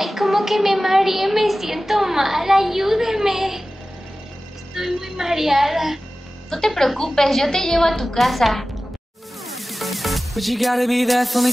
Ay, como que me mareé, me siento mal, ayúdeme. Estoy muy mareada. No te preocupes, yo te llevo a tu casa. But you gotta be there for me.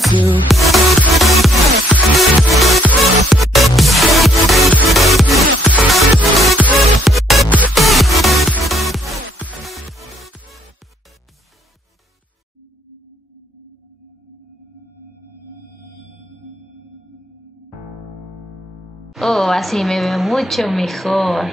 Oh, así me veo mucho mejor.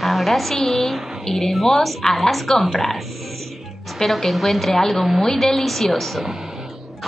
Ahora sí, iremos a las compras. Espero que encuentre algo muy delicioso.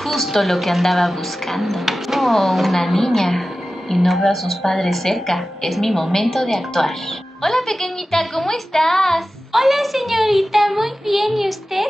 Justo lo que andaba buscando. Oh, una niña. Y no veo a sus padres cerca. Es mi momento de actuar. Hola pequeñita, ¿cómo estás? Hola, señorita, muy bien, ¿y usted?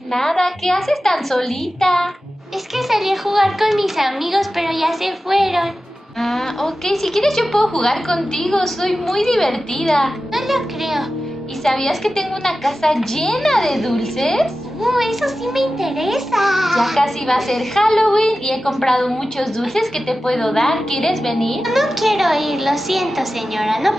Nada, ¿qué haces tan solita? Es que salí a jugar con mis amigos, pero ya se fueron. Ah, ok, si quieres yo puedo jugar contigo, soy muy divertida. No lo creo. ¿Y sabías que tengo una casa llena de dulces? Uh, eso sí me interesa. Ya casi va a ser Halloween y he comprado muchos dulces que te puedo dar. ¿Quieres venir? No quiero ir, lo siento, señora. No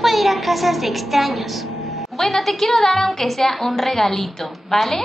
puedo ir a casas de extraños. Bueno, te quiero dar aunque sea un regalito, ¿vale?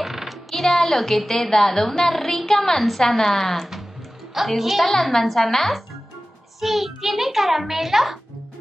Mira lo que te he dado, una rica manzana. ¿Te gustan las manzanas? Sí, ¿tiene caramelo?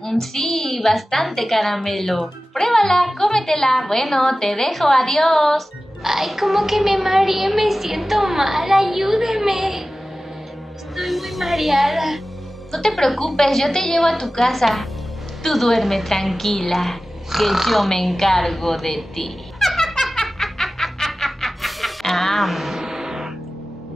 Mm, Sí, bastante caramelo. Pruébala, cómetela. Bueno, te dejo, adiós. Ay, como que me mareé, me siento mal, ayúdeme. Estoy muy mareada. No te preocupes, yo te llevo a tu casa. Tú duerme tranquila, que yo me encargo de ti.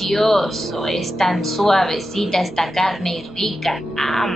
Delicioso. Es tan suavecita esta carne y rica. Ah,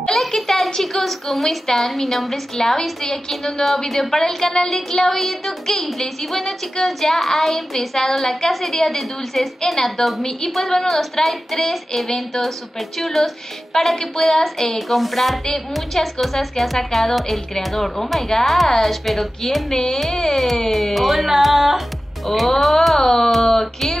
¿qué tal chicos? ¿Cómo están? Mi nombre es Clau y estoy aquí en un nuevo video para el canal de Clau y YouTube Gameplays. Y bueno chicos, ya ha empezado la cacería de dulces en Adopt Me y pues bueno, nos trae tres eventos súper chulos para que puedas eh, comprarte muchas cosas que ha sacado el creador. Oh my gosh, pero ¿quién es? Hola. ¡Oh! ¡Qué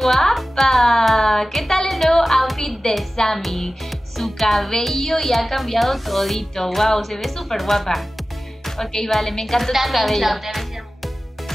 guapa! ¿Qué tal el nuevo outfit de Sammy? Su cabello ya ha cambiado todito. ¡Wow! Se ve súper guapa. Ok, vale, me encanta tu cabello.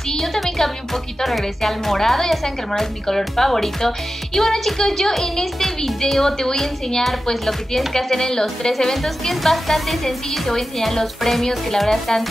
Sí, yo también cambié un poquito, regresé al morado, ya saben que el morado es mi color favorito. Y bueno chicos, yo en este video te voy a enseñar pues lo que tienes que hacer en los tres eventos, que es bastante sencillo y te voy a enseñar los premios que la verdad están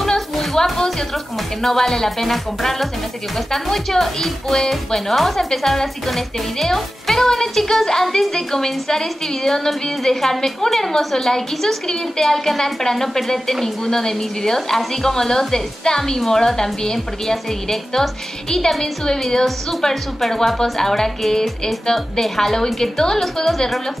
unos muy guapos y otros como que no vale la pena comprarlos, se me hace que cuestan mucho y pues bueno, vamos a empezar ahora sí con este video. Pero bueno chicos, antes de comenzar este video no olvides dejarme un hermoso like y suscribirte al canal para no perderte ninguno de mis videos, así como los de Sammy Moro también, porque ya hace directos y también sube videos súper súper guapos ahora que es esto de Halloween, que todos los juegos de Roblox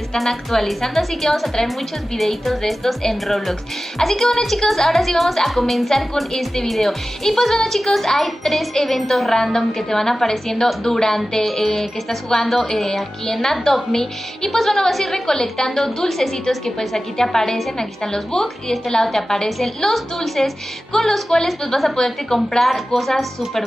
están actualizando, así que vamos a traer muchos videitos de estos en Roblox. Así que bueno chicos, ahora sí vamos a comenzar con este video. Y pues bueno chicos, hay tres eventos random que te van apareciendo durante eh, que estás jugando eh, aquí en Adopt Me. Y pues bueno, vas a ir recolectando dulcecitos que pues aquí te aparecen, aquí están los books y de este lado te aparecen los dulces con los cuales pues vas a poderte comprar cosas súper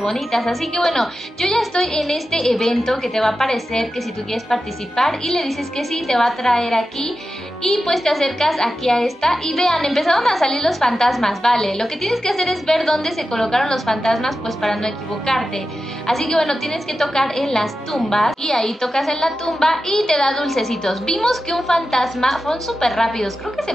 bonitas. Así que bueno, yo ya estoy en este evento que te va a aparecer que si tú quieres participar y le dices que sí, te va a traer aquí y pues te acercas aquí a esta y vean, empezaron a salir los fantasmas, vale, lo que tienes que hacer es ver dónde se colocaron los fantasmas pues para no equivocarte, así que bueno, tienes que tocar en las tumbas y ahí tocas en la tumba y te da dulcecitos, vimos que un fantasma, fueron súper rápidos, creo que se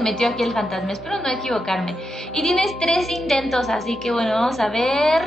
metió aquí el fantasma, espero no equivocarme y tienes tres intentos, así que bueno, vamos a ver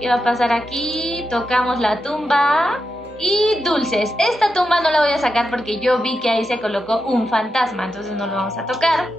qué va a pasar aquí, tocamos la tumba y dulces. Esta tumba no la voy a sacar porque yo vi que ahí se colocó un fantasma, entonces no lo vamos a tocar.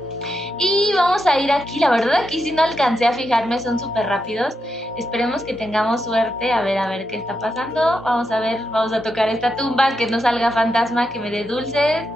Y vamos a ir aquí, la verdad aquí sí no alcancé a fijarme, son súper rápidos. Esperemos que tengamos suerte, a ver, a ver qué está pasando. Vamos a ver, vamos a tocar esta tumba, que no salga fantasma, que me dé dulces.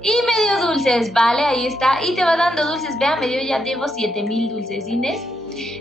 Y me dio dulces, vale, ahí está. Y te va dando dulces, vean, me dio ya llevo 7000 dulces, Inés.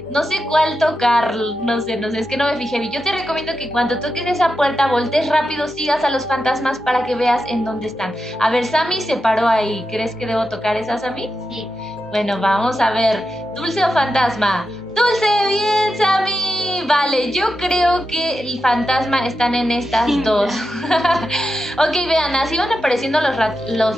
No sé cuál tocar, no sé, no sé, es que no me fijé. Yo te recomiendo que cuando toques esa puerta voltees rápido, sigas a los fantasmas para que veas en dónde están. A ver, Sammy se paró ahí. ¿Crees que debo tocar esa, Sammy? Sí. Bueno, vamos a ver. ¿Dulce o fantasma? ¡Dulce! ¡Bien, Sammy! Vale, yo creo que el fantasma están en estas dos. ok, vean, así van apareciendo los, los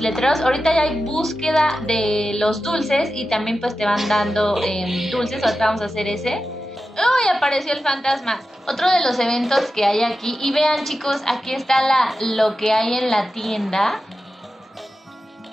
letreros. Ahorita ya hay búsqueda de los dulces y también pues te van dando em, dulces. Ahorita vamos a hacer ese. ¡Uy! Apareció el fantasma. Otro de los eventos que hay aquí. Y vean, chicos, aquí está la, lo que hay en la tienda.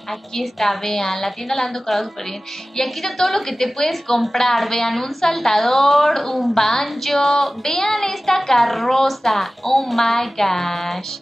Aquí está, vean, la tienda la han decorado súper bien. Y aquí está todo lo que te puedes comprar. Vean, un saltador, un banjo. Vean esta carroza. Oh my gosh.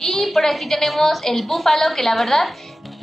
Y por aquí tenemos el búfalo, que la verdad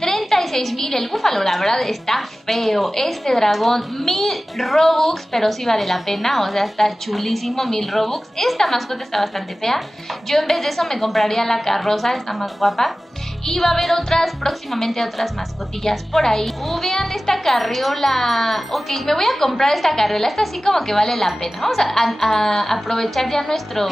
36 mil. El búfalo, la verdad, está feo. Este dragón, mil Robux, pero sí vale la pena. O sea, está chulísimo, mil Robux. Esta mascota está bastante fea. Yo en vez de eso me compraría la carroza, está más guapa. Y va a haber otras, próximamente otras mascotillas por ahí. Uh, vean esta carriola. Ok, me voy a comprar esta carriola. Esta sí como que vale la pena. Vamos a, aprovechar ya nuestros...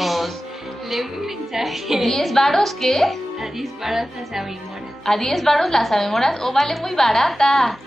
Le un mensaje. ¿10 varos qué? A 10 varos las abemoras. A 10 varos las abemoras. Oh, vale muy barata.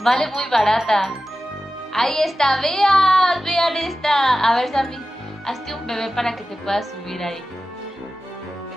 Vale muy barata. Ahí está, vean, vean esta. A ver, Sammy, hazte un bebé para que te puedas subir ahí.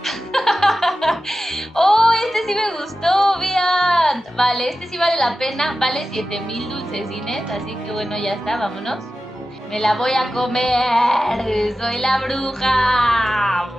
oh, este sí me gustó, vean. Vale, este sí vale la pena. Vale 7000 dulcecines. Así que bueno, ya está, vámonos. Me la voy a comer. Soy la bruja.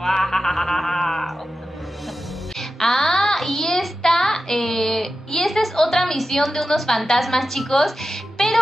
Ah, y esta, eh, y esta es otra misión de unos fantasmas, chicos.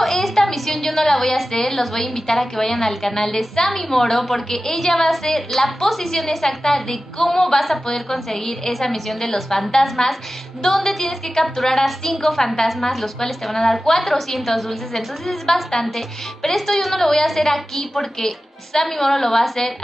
Esta misión yo no la voy a hacer, los voy a invitar a que vayan al canal de Sammy Moro porque ella va a ser la posición exacta de cómo vas a poder conseguir esa misión de los fantasmas, donde tienes que capturar a 5 fantasmas, los cuales te van a dar 400 dulces, entonces es bastante. Pero esto yo no lo voy a hacer aquí porque Sammy Moro lo va a hacer,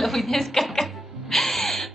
lo voy a descargar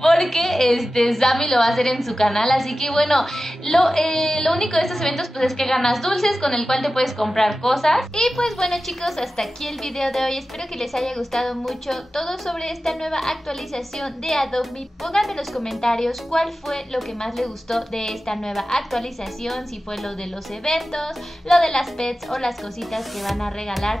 porque este Sammy lo va a hacer en su canal, así que bueno, lo, eh, lo único de estos eventos pues es que ganas dulces con el cual te puedes comprar cosas. Y pues bueno chicos, hasta aquí el video de hoy, espero que les haya gustado mucho todo sobre esta nueva actualización de Adobe. Pónganme en los comentarios cuál fue lo que más le gustó de esta nueva actualización, si fue lo de los eventos, lo de las pets o las cositas que van a regalar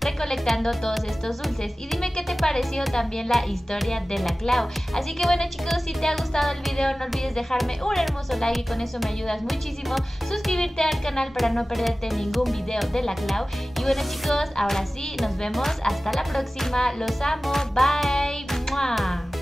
recolectando todos estos dulces. Y dime qué te pareció también la historia de la Clau. Así que bueno chicos, si te ha gustado el video no olvides dejarme un hermoso like y con eso me ayudas muchísimo. Suscribirte al canal para no perderte ningún video de la Clau. Y bueno chicos, ahora sí, nos vemos hasta la próxima. Los amo. Bye.